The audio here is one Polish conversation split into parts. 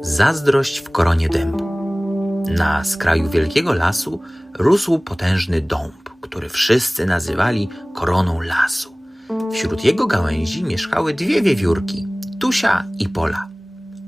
Zazdrość w koronie dębu. Na skraju wielkiego lasu rósł potężny dąb, który wszyscy nazywali koroną lasu. Wśród jego gałęzi mieszkały dwie wiewiórki, Tusia i Pola.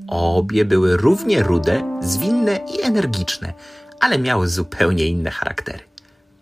Obie były równie rude, zwinne i energiczne, ale miały zupełnie inne charaktery.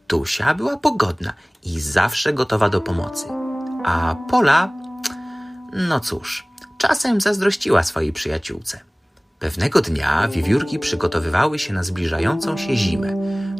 Tusia była pogodna i zawsze gotowa do pomocy, a Pola, no cóż, czasem zazdrościła swojej przyjaciółce. Pewnego dnia wiewiórki przygotowywały się na zbliżającą się zimę.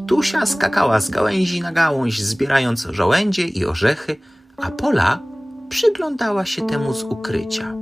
Tusia skakała z gałęzi na gałąź, zbierając żołędzie i orzechy, a Pola przyglądała się temu z ukrycia.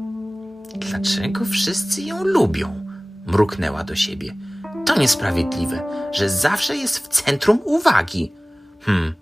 Dlaczego wszyscy ją lubią? Mruknęła do siebie. To niesprawiedliwe, że zawsze jest w centrum uwagi. Hmm,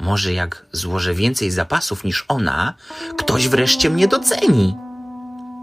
może jak złożę więcej zapasów niż ona, ktoś wreszcie mnie doceni.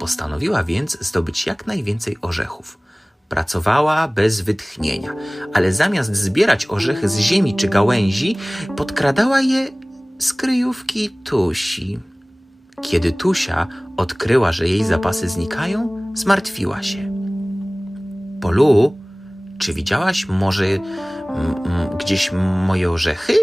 Postanowiła więc zdobyć jak najwięcej orzechów. Pracowała bez wytchnienia, ale zamiast zbierać orzechy z ziemi czy gałęzi, podkradała je z kryjówki Tusi. Kiedy Tusia odkryła, że jej zapasy znikają, zmartwiła się. Polu, czy widziałaś może mm, mm, gdzieś moje orzechy?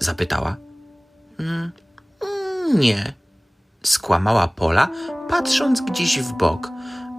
zapytała. Mm, nie, skłamała Pola, patrząc gdzieś w bok.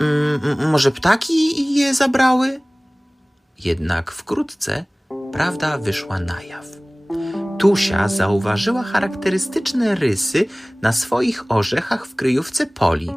Mm, może ptaki je zabrały? Jednak wkrótce prawda wyszła na jaw. Tusia zauważyła charakterystyczne rysy na swoich orzechach w kryjówce Poli.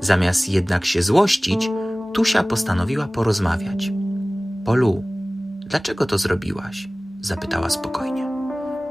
Zamiast jednak się złościć, Tusia postanowiła porozmawiać. Polu, dlaczego to zrobiłaś? zapytała spokojnie.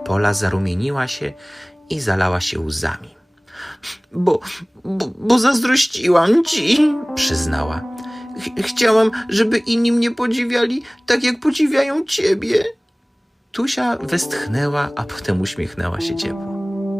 Pola zarumieniła się i zalała się łzami. Bo, bo, bo zazdrościłam ci, przyznała. Ch- chciałam, żeby inni mnie podziwiali tak, jak podziwiają ciebie. Tusia westchnęła, a potem uśmiechnęła się ciepło.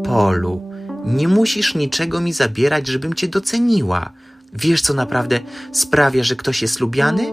Polu, nie musisz niczego mi zabierać, żebym cię doceniła. Wiesz, co naprawdę sprawia, że ktoś jest lubiany?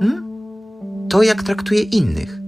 Hmm? To, jak traktuje innych.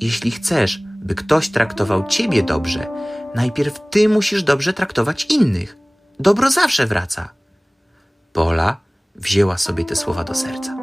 Jeśli chcesz, by ktoś traktował ciebie dobrze, najpierw ty musisz dobrze traktować innych. Dobro zawsze wraca. Pola wzięła sobie te słowa do serca.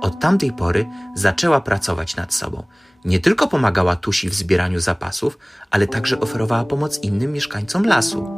Od tamtej pory zaczęła pracować nad sobą. Nie tylko pomagała Tusi w zbieraniu zapasów, ale także oferowała pomoc innym mieszkańcom lasu.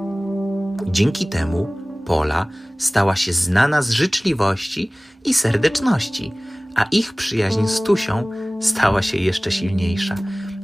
Dzięki temu Pola stała się znana z życzliwości i serdeczności, a ich przyjaźń z Tusią stała się jeszcze silniejsza.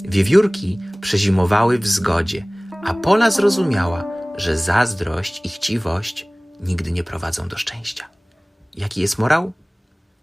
Wiewiórki przezimowały w zgodzie, a Pola zrozumiała, że zazdrość i chciwość nigdy nie prowadzą do szczęścia. Jaki jest morał?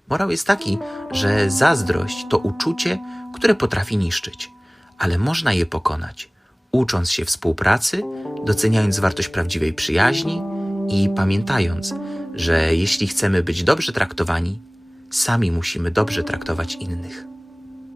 Morał jest taki, że zazdrość to uczucie, które potrafi niszczyć, ale można je pokonać, ucząc się współpracy, doceniając wartość prawdziwej przyjaźni i pamiętając, że jeśli chcemy być dobrze traktowani, sami musimy dobrze traktować innych.